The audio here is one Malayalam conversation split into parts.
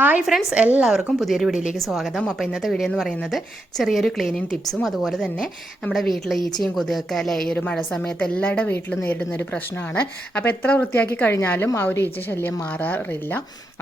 ഹായ് ഫ്രണ്ട്സ് എല്ലാവർക്കും പുതിയൊരു വീഡിയോയിലേക്ക് സ്വാഗതം. അപ്പോൾ ഇന്നത്തെ വീഡിയോ എന്ന് പറയുന്നത് ചെറിയൊരു ക്ലീനിങ് ടിപ്സും അതുപോലെ തന്നെ നമ്മുടെ വീട്ടിലെ ഈച്ചയും കൊതുകൊക്കെ അല്ലേ ഈ ഒരു മഴ സമയത്ത് എല്ലാവരുടെ വീട്ടിലും നേരിടുന്ന ഒരു പ്രശ്നമാണ്. അപ്പോൾ എത്ര വൃത്തിയാക്കി കഴിഞ്ഞാലും ആ ഒരു ഈച്ച ശല്യം മാറാറില്ല.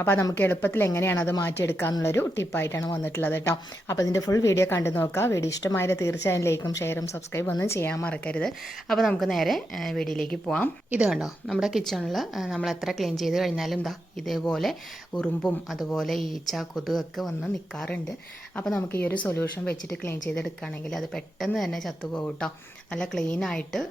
അപ്പോൾ നമുക്ക് എളുപ്പത്തിൽ എങ്ങനെയാണ് അത് മാറ്റിയെടുക്കുക എന്നുള്ളൊരു ടിപ്പായിട്ടാണ് വന്നിട്ടുള്ളത് കേട്ടോ. അപ്പോൾ അതിന്റെ ഫുൾ വീഡിയോ കണ്ടു നോക്കുക. വീഡിയോ ഇഷ്ടമായാലും തീർച്ചയായും ലൈക്കും ഷെയറും സബ്സ്ക്രൈബ് ഒന്നും ചെയ്യാൻ മറക്കരുത്. അപ്പോൾ നമുക്ക് നേരെ വീഡിയോയിലേക്ക് പോവാം. ഇത് കണ്ടോ നമ്മുടെ കിച്ചണിൽ നമ്മൾ എത്ര ക്ലീൻ ചെയ്ത് കഴിഞ്ഞാലും ദാ ഇതേപോലെ ഉറുമ്പും അതുപോലെ ഈച്ച കൊതുകൊക്കെ വന്ന് നിൽക്കാറുണ്ട് അപ്പോൾ നമുക്ക് ഈ ഒരു സൊല്യൂഷൻ വെച്ചിട്ട് ക്ലീൻ ചെയ്തെടുക്കുകയാണെങ്കിൽ അത് പെട്ടെന്ന് തന്നെ ചത്തുപോകും കേട്ടോ. നല്ല ക്ലീൻ ആയിട്ട്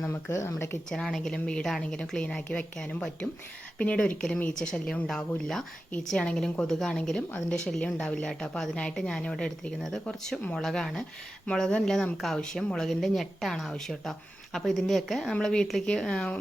നമുക്ക് നമ്മുടെ കിച്ചണാണെങ്കിലും വീടാണെങ്കിലും ക്ലീൻ ആക്കി വെക്കാനും പറ്റും. പിന്നീട് ഒരിക്കലും ഈച്ച ശല്യം ഉണ്ടാവില്ല. ഈച്ചയാണെങ്കിലും കൊതുകാണെങ്കിലും അതിന്റെ ശല്യം ഉണ്ടാവില്ല കേട്ടോ. അപ്പോൾ അതിനായിട്ട് ഞാനിവിടെ എടുത്തിരിക്കുന്നത് കുറച്ച് മുളകാണ്. മുളകല്ല നമുക്ക് ആവശ്യം. മുളകിന്റെ ഞെട്ടാണ് ആവശ്യം കേട്ടോ. അപ്പോൾ ഇതിന്റെയൊക്കെ നമ്മൾ വീട്ടിലേക്ക്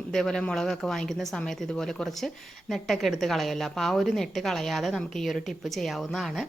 ഇതേപോലെ മുളകൊക്കെ വാങ്ങിക്കുന്ന സമയത്ത് ഇതുപോലെ കുറച്ച് നെട്ടൊക്കെ എടുത്ത് കളയുമല്ലോ. അപ്പോൾ ആ ഒരു നെട്ട് കളയാതെ നമുക്ക് ഈ ഒരു ടിപ്പ് ചെയ്യാവുന്നതാണ്.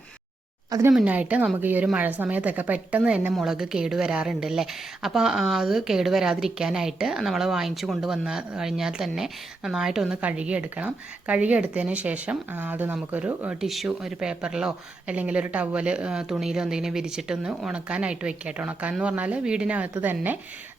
അതിന് മുന്നായിട്ട് നമുക്ക് ഈ ഒരു മഴ സമയത്തൊക്കെ പെട്ടെന്ന് തന്നെ മുളക് കേടുവരാറുണ്ട് അല്ലേ അപ്പോൾ അത് കേടുവരാതിരിക്കാനായിട്ട് നമ്മൾ വാങ്ങിച്ചു കൊണ്ടുവന്ന് കഴിഞ്ഞാൽ തന്നെ നന്നായിട്ടൊന്ന് കഴുകിയെടുക്കണം. കഴുകിയെടുത്തതിന് ശേഷം അത് നമുക്കൊരു ടിഷ്യൂ ഒരു പേപ്പറിലോ അല്ലെങ്കിൽ ഒരു ടവൽ തുണിയിലോ എന്തെങ്കിലും വിരിച്ചിട്ടൊന്ന് ഉണക്കാനായിട്ട് വെക്കാം കേട്ടോ. ഉണക്കാൻ എന്ന് പറഞ്ഞാൽ വീടിനകത്ത് തന്നെ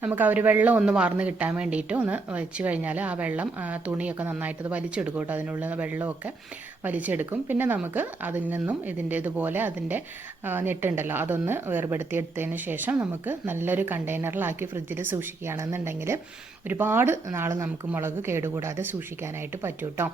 നമുക്ക് ആ ഒരു വെള്ളം ഒന്ന് വാർന്ന് കിട്ടാൻ വേണ്ടിയിട്ട് ഒന്ന് വെച്ച് കഴിഞ്ഞാൽ ആ വെള്ളം തുണിയൊക്കെ നന്നായിട്ട് വലിച്ചെടുക്കും കേട്ടോ. അതിനുള്ള വെള്ളമൊക്കെ വലിച്ചെടുക്കും. പിന്നെ നമുക്ക് അതിൽ നിന്നും ഇതിന്റെ ഇതുപോലെ അതിന്റെ ഞെട്ടുണ്ടല്ലോ. അതൊന്ന് വേർപെടുത്തി എടുത്തതിന് ശേഷം നമുക്ക് നല്ലൊരു കണ്ടെയ്നറിലാക്കി ഫ്രിഡ്ജിൽ സൂക്ഷിക്കുകയാണെന്നുണ്ടെങ്കിൽ ഒരുപാട് നാൾ നമുക്ക് മുളക് കേടുകൂടാതെ സൂക്ഷിക്കാനായിട്ട് പറ്റും കേട്ടോ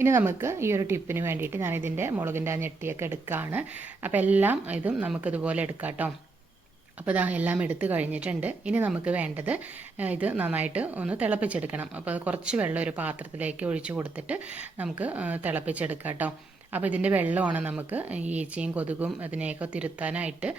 ഇനി നമുക്ക് ഈ ഒരു ടിപ്പിന് വേണ്ടിയിട്ട് ഞാൻ ഇതിന്റെ മുളകിന്റെ ആ ഞെട്ടിയൊക്കെ എടുക്കുകയാണ്. അപ്പോൾ എല്ലാം ഇതും നമുക്കിതുപോലെ എടുക്കാം കേട്ടോ അപ്പോൾ ഇതാ എല്ലാം എടുത്തു കഴിഞ്ഞിട്ടുണ്ട്. ഇനി നമുക്ക് വേണ്ടത് ഇത് നന്നായിട്ട് ഒന്ന് തിളപ്പിച്ചെടുക്കണം. അപ്പോൾ കുറച്ച് വെള്ളം ഒരു പാത്രത്തിലേക്ക് ഒഴിച്ച് കൊടുത്തിട്ട് നമുക്ക് തിളപ്പിച്ചെടുക്കാം കേട്ടോ. അപ്പോൾ ഇതിന്റെ വെള്ളമാണ് നമുക്ക് ഈച്ചയും കൊതുകും അതിനെയൊക്കെ തിരുത്താനായിട്ട്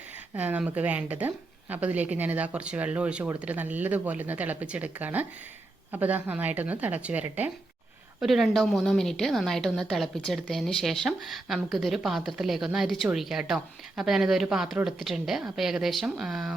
നമുക്ക് വേണ്ടത്. അപ്പോൾ ഇതിലേക്ക് ഞാനിതാ കുറച്ച് വെള്ളം ഒഴിച്ച് കൊടുത്തിട്ട് നല്ലതുപോലെ ഒന്ന് തിളപ്പിച്ചെടുക്കുകയാണ്. അപ്പോൾ ഇതാ നന്നായിട്ടൊന്ന് തിളച്ച് വരട്ടെ. ഒരു രണ്ടോ മൂന്നോ മിനിറ്റ് നന്നായിട്ടൊന്ന് തിളപ്പിച്ചെടുത്തതിന് ശേഷം നമുക്കിതൊരു പാത്രത്തിലേക്കൊന്ന് അരിച്ചൊഴിക്കാം കേട്ടോ. അപ്പോൾ ഞാനിതൊരു പാത്രം എടുത്തിട്ടുണ്ട്. അപ്പോൾ ഏകദേശം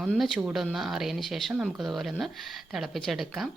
ഒന്ന് ചൂടൊന്ന് അറിയതിന് ശേഷം നമുക്കിതുപോലെ ഒന്ന് തിളപ്പിച്ചെടുക്കാം.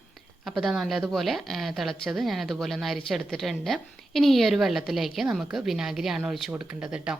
അപ്പോൾ ഇതാ നല്ലതുപോലെ തിളച്ചത് ഞാനതുപോലെ ഒന്ന് അരിച്ചെടുത്തിട്ടുണ്ട്. ഇനി ഈ ഒരു വെള്ളത്തിലേക്ക് നമുക്ക് വിനാഗിരിയാണ് ഒഴിച്ചു കൊടുക്കേണ്ടത് കേട്ടോ.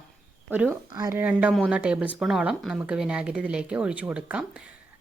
ഒരു അര രണ്ടോ മൂന്നോ ടേബിൾ സ്പൂണോളം നമുക്ക് വിനാഗിരി ഇതിലേക്ക് ഒഴിച്ചു കൊടുക്കാം.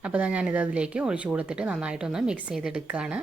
അപ്പോൾ ഇതാ ഞാനിത് അതിലേക്ക് ഒഴിച്ചു കൊടുത്തിട്ട് നന്നായിട്ടൊന്ന് മിക്സ് ചെയ്തെടുക്കുകയാണ്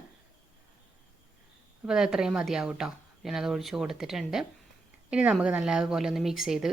അപ്പോൾ അത് എത്രയും മതിയാവും കേട്ടോ പിന്നെ അത് ഒഴിച്ചു കൊടുത്തിട്ടുണ്ട്. ഇനി നമുക്ക് നല്ലതുപോലെ ഒന്ന് മിക്സ് ചെയ്ത്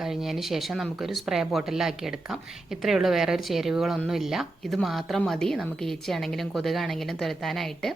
കഴിഞ്ഞതിന് ശേഷം നമുക്കൊരു സ്പ്രേ ബോട്ടിലാക്കി എടുക്കാം. ഇത്രയേ ഉള്ളൂ. വേറെ ഒരു ചേരുവകളൊന്നുമില്ല. ഇത് മാത്രം മതി. നമുക്ക് ഈച്ചയാണെങ്കിലും കൊതുകാണെങ്കിലും തുരത്താനായിട്ട്.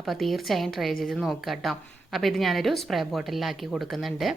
അപ്പോൾ തീർച്ചയായും ട്രൈ ചെയ്ത് നോക്കുക കേട്ടോ. അപ്പോൾ ഇത് ഞാനൊരു സ്പ്രേ ബോട്ടിലാക്കി കൊടുക്കുന്നുണ്ട്.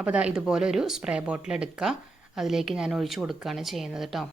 അപ്പോൾ ഇതുപോലെ ഒരു സ്പ്രേ ബോട്ടിൽ എടുക്കുക. അതിലേക്ക് ഞാൻ ഒഴിച്ചു കൊടുക്കുകയാണ് ചെയ്യുന്നത് കേട്ടോ.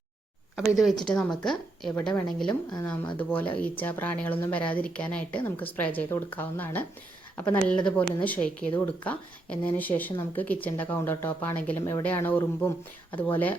അപ്പോൾ ഇത് വെച്ചിട്ട് നമുക്ക് എവിടെ വേണമെങ്കിലും അതുപോലെ ഈച്ച പ്രാണികളൊന്നും വരാതിരിക്കാനായിട്ട് നമുക്ക് സ്പ്രേ ചെയ്ത് കൊടുക്കാവുന്നതാണ്. അപ്പോൾ നല്ലതുപോലെ ഒന്ന് ഷേക്ക് ചെയ്ത് കൊടുക്കുക എന്നതിന് ശേഷം നമുക്ക് കിച്ചന്റെ കൗണ്ടർ ടോപ്പ് ആണെങ്കിലും എവിടെയാണ് ഉറുമ്പും അതുപോലെ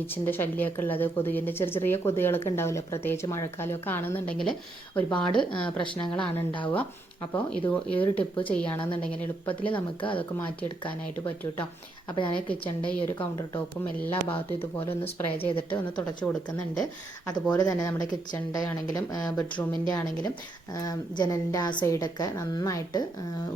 ഈച്ചിന്റെ ശല്യമൊക്കെ ഉള്ളത് കൊതുകിന്റെ ചെറിയ ചെറിയ കൊതുകുകളൊക്കെ ഉണ്ടാവില്ല പ്രത്യേകിച്ച് മഴക്കാലമൊക്കെ ആണെന്നുണ്ടെങ്കിൽ ഒരുപാട് പ്രശ്നങ്ങളാണ് ഉണ്ടാവുക. അപ്പോൾ ഇത് ഈ ഒരു ടിപ്പ് ചെയ്യുകയാണെന്നുണ്ടെങ്കിൽ എളുപ്പത്തിൽ നമുക്ക് അതൊക്കെ മാറ്റിയെടുക്കാനായിട്ട് പറ്റും കേട്ടോ അപ്പോൾ ഞാൻ കിച്ചണിന്റെ ഈ ഒരു കൗണ്ടർ ടോപ്പും എല്ലാ ഭാഗത്തും ഇതുപോലെ ഒന്ന് സ്പ്രേ ചെയ്തിട്ട് ഒന്ന് തുടച്ച് കൊടുക്കുന്നുണ്ട്. അതുപോലെ തന്നെ നമ്മുടെ കിച്ചണിന്റെ ആണെങ്കിലും ബെഡ്റൂമിന്റെ ആണെങ്കിലും ജനലിന്റെ ആ സൈഡൊക്കെ നന്നായിട്ട്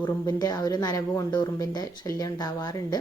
ഉറുമ്പിന്റെ ആ ഒരു നനവ് കൊണ്ട് ഉറുമ്പിന്റെ ശല്യം ഉണ്ടാവാറുണ്ട്.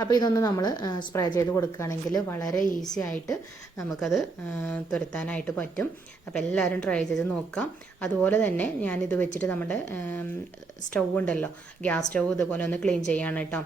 അപ്പോൾ ഇതൊന്ന് നമ്മൾ സ്പ്രേ ചെയ്ത് കൊടുക്കുകയാണെങ്കിൽ വളരെ ഈസി ആയിട്ട് നമുക്കത് തുരത്താനായിട്ട് പറ്റും. അപ്പോൾ എല്ലാവരും ട്രൈ ചെയ്ത് നോക്കാം. അതുപോലെ തന്നെ ഞാനിത് വെച്ചിട്ട് നമ്മുടെ സ്റ്റൗ ഉണ്ടല്ലോ ഗ്യാസ് സ്റ്റൗ ഇതുപോലെ ഒന്ന് ക്ലീൻ ചെയ്യാണ് കേട്ടോ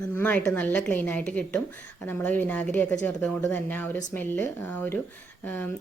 നന്നായിട്ട് നല്ല ക്ലീൻ ആയിട്ട് കിട്ടും. നമ്മൾ വിനാഗിരിയൊക്കെ ചേർത്തുകൊണ്ട് തന്നെ ആ ഒരു സ്മെല്ല് ആ ഒരു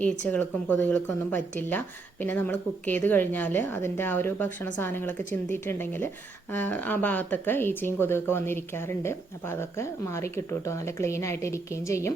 ഈച്ചകൾക്കും കൊതുകുകൾക്കും ഒന്നും പറ്റില്ല. പിന്നെ നമ്മൾ കുക്ക് ചെയ്ത് കഴിഞ്ഞാൽ അതിന്റെ ആ ഒരു ഭക്ഷണ സാധനങ്ങളൊക്കെ ചിന്തിയിട്ടുണ്ടെങ്കിൽ ആ ഭാഗത്തൊക്കെ ഈച്ചയും കൊതുകൊക്കെ വന്നിരിക്കാറുണ്ട്. അപ്പോൾ അതൊക്കെ മാറി കിട്ടും കേട്ടോ നല്ല ക്ലീൻ ആയിട്ട് ഇരിക്കുകയും ചെയ്യും.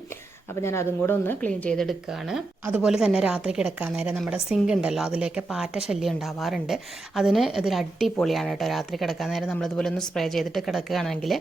അപ്പോൾ ഞാൻ അതും കൂടെ ഒന്ന് ക്ലീൻ ചെയ്തെടുക്കുകയാണ് അതുപോലെ തന്നെ രാത്രി കിടക്കാൻ നേരം നമ്മുടെ സിങ്ക് ഉണ്ടല്ലോ അതിലേക്ക് പാറ്റ ശല്യം ഉണ്ടാവാറുണ്ട്. അതിന് ഇതിൽ അടിപൊളിയാണ് കേട്ടോ രാത്രി കിടക്കാൻ നേരം നമ്മളിതുപോലെ ഒന്ന് സ്പ്രേ ചെയ്തിട്ട് കിടക്കുകയാണെങ്കിൽ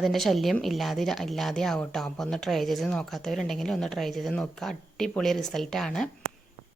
അതിന്റെ ശല്യം ഇല്ലാതെ ഇല്ലാതെ ആവും കേട്ടോ. അപ്പോൾ ഒന്ന് ട്രൈ ചെയ്ത് നോക്കാത്തവരുണ്ടെങ്കിൽ ഒന്ന് ട്രൈ ചെയ്ത് നോക്കുക. അടിപൊളി റിസൾട്ടാണ്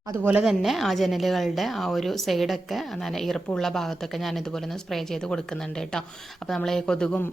അതുപോലെ തന്നെ ആ ജനലുകളുടെ ആ ഒരു സൈഡൊക്കെ നല്ല ഈർപ്പമുള്ള ഭാഗത്തൊക്കെ ഞാൻ ഇതുപോലെ ഒന്ന് സ്പ്രേ ചെയ്ത് കൊടുക്കുന്നുണ്ട് കേട്ടോ. അപ്പോൾ നമ്മൾ കൊതുകും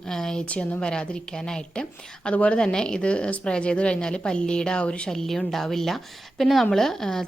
ഈച്ചയൊന്നും വരാതിരിക്കാനായിട്ട്. അതുപോലെ തന്നെ ഇത് സ്പ്രേ ചെയ്ത് കഴിഞ്ഞാൽ പല്ലിയുടെ ആ ഒരു ശല്യം ഉണ്ടാവില്ല. പിന്നെ നമ്മൾ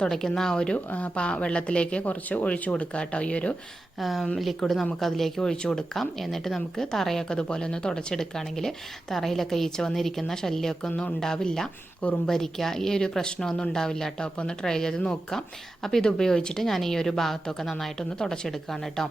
തുടയ്ക്കുന്ന ആ ഒരു വെള്ളത്തിലേക്ക് കുറച്ച് ഒഴിച്ചു കൊടുക്കുക കേട്ടോ. ഈ ഒരു ലിക്വിഡ് നമുക്ക് അതിലേക്ക് ഒഴിച്ചു കൊടുക്കാം. എന്നിട്ട് നമുക്ക് തറയൊക്കെ അതുപോലെ ഒന്ന് തുടച്ചെടുക്കുകയാണെങ്കിൽ തറയിലൊക്കെ ഈച്ച വന്നിരിക്കുന്ന ശല്യമൊക്കെ ഒന്നും ഉണ്ടാവില്ല. ഉറുമ്പരിക്കുക ഈ ഒരു പ്രശ്നമൊന്നും ഉണ്ടാവില്ല കേട്ടോ. അപ്പോൾ ഒന്ന് ട്രൈ ചെയ്ത് നോക്കാം. അപ്പോൾ ഇത് ഉപയോഗിച്ചിട്ട് ഞാൻ ഈ ഒരു ഭാഗത്തൊക്കെ നന്നായിട്ടൊന്ന് തുടച്ചെടുക്കുകയാണ് കേട്ടോ.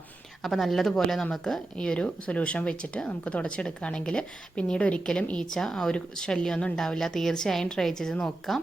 അപ്പോൾ നല്ലതുപോലെ നമുക്ക് ഈ ഒരു സൊല്യൂഷൻ വെച്ചിട്ട് നമുക്ക് തുടച്ചെടുക്കുകയാണെങ്കിൽ പിന്നീട് ഒരിക്കലും ഈച്ച ആ ഒരു ശല്യമൊന്നും ഉണ്ടാവില്ല. തീർച്ചയായും ട്രൈ ചെയ്ത് നോക്കാം.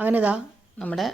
അങ്ങനെ ഇതാ നമ്മുടെ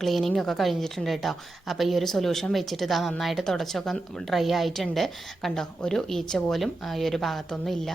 ക്ലീനിങ് ഒക്കെ കഴിഞ്ഞിട്ടുണ്ട് കേട്ടോ. അപ്പോൾ ഈ ഒരു സൊല്യൂഷൻ വെച്ചിട്ട് ഇതാ നന്നായിട്ട് തുടച്ചൊക്കെ ഡ്രൈ ആയിട്ടുണ്ട്. കണ്ടോ ഒരു ഈച്ച പോലും ഈ ഒരു ഭാഗത്തൊന്നും ഇല്ല.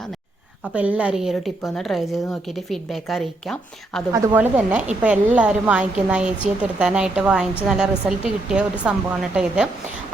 അപ്പോൾ എല്ലാവരും ഈ ഒരു ടിപ്പ് ഒന്ന് ട്രൈ ചെയ്ത് നോക്കിയിട്ട് ഫീഡ്ബാക്ക് അറിയിക്കാം. അത് അതുപോലെ തന്നെ ഇപ്പോൾ എല്ലാവരും വാങ്ങിക്കുന്ന ഏച്ചിയെ തിരുത്താനായിട്ട് വാങ്ങിച്ച് നല്ല റിസൾട്ട് കിട്ടിയ ഒരു സംഭവമാണ് കേട്ടോ ഇത്.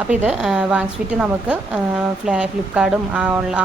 അപ്പോൾ ഇത് വാങ്ങിച്ചിട്ട് നമുക്ക് ഫ്ലേ ഫ്ലിപ്കാർട്ടും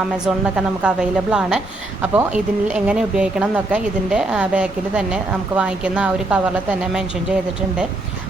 ആമസോണിലൊക്കെ നമുക്ക് അവൈലബിൾ ആണ്. അപ്പോൾ ഇതിൽ എങ്ങനെ ഉപയോഗിക്കണം എന്നൊക്കെ ഇതിന്റെ ബാക്കിൽ തന്നെ നമുക്ക് വാങ്ങിക്കുന്ന ആ ഒരു കവറിൽ തന്നെ മെൻഷൻ ചെയ്തിട്ടുണ്ട്.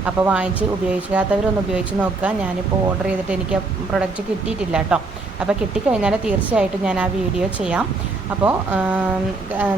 അപ്പോൾ വാങ്ങിച്ച് ഉപയോഗിക്കാത്തവരൊന്ന് ഉപയോഗിച്ച് നോക്കുക. ഞാനിപ്പോൾ ഓർഡർ ചെയ്തിട്ട് എനിക്ക് പ്രൊഡക്റ്റ് കിട്ടിയിട്ടില്ല കേട്ടോ അപ്പോൾ കിട്ടിക്കഴിഞ്ഞാൽ തീർച്ചയായിട്ടും ഞാൻ ആ വീഡിയോ ചെയ്യാം. അപ്പോൾ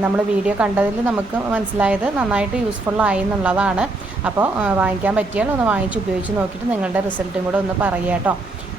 നമ്മൾ വീഡിയോ കണ്ടതിൽ നമുക്ക് മനസ്സിലായത് നന്നായിട്ട് യൂസ്ഫുള്ളായി എന്നുള്ളതാണ് അപ്പോൾ വാങ്ങിക്കാൻ പറ്റിയാൽ ഒന്ന് വാങ്ങിച്ച് ഉപയോഗിച്ച് നോക്കിയിട്ട് നിങ്ങളുടെ റിസൾട്ടും കൂടെ ഒന്ന് പറയുക കേട്ടോ.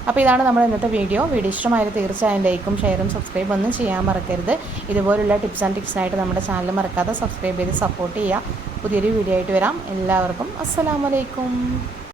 അപ്പോൾ ഇതാണ് നമ്മുടെ ഇന്നത്തെ വീഡിയോ. വീഡിയോ ഇഷ്ടമായത് തീർച്ചയായും ലൈക്കും ഷെയറും സബ്സ്ക്രൈബ് ഒന്നും ചെയ്യാൻ മറക്കരുത്. ഇതുപോലുള്ള ടിപ്സ് ആൻഡ് ടിപ്സിനായിട്ട് നമ്മുടെ ചാനൽ മറക്കാതെ സബ്സ്ക്രൈബ് ചെയ്ത് സപ്പോർട്ട് ചെയ്യുക. പുതിയൊരു വീഡിയോ ആയിട്ട് വരാം. എല്ലാവർക്കും അസ്സലാമലൈക്കും